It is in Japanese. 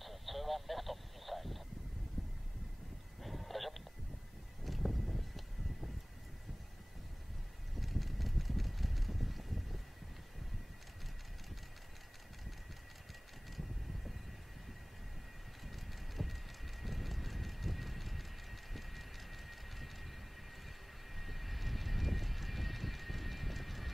ツーワンレフト。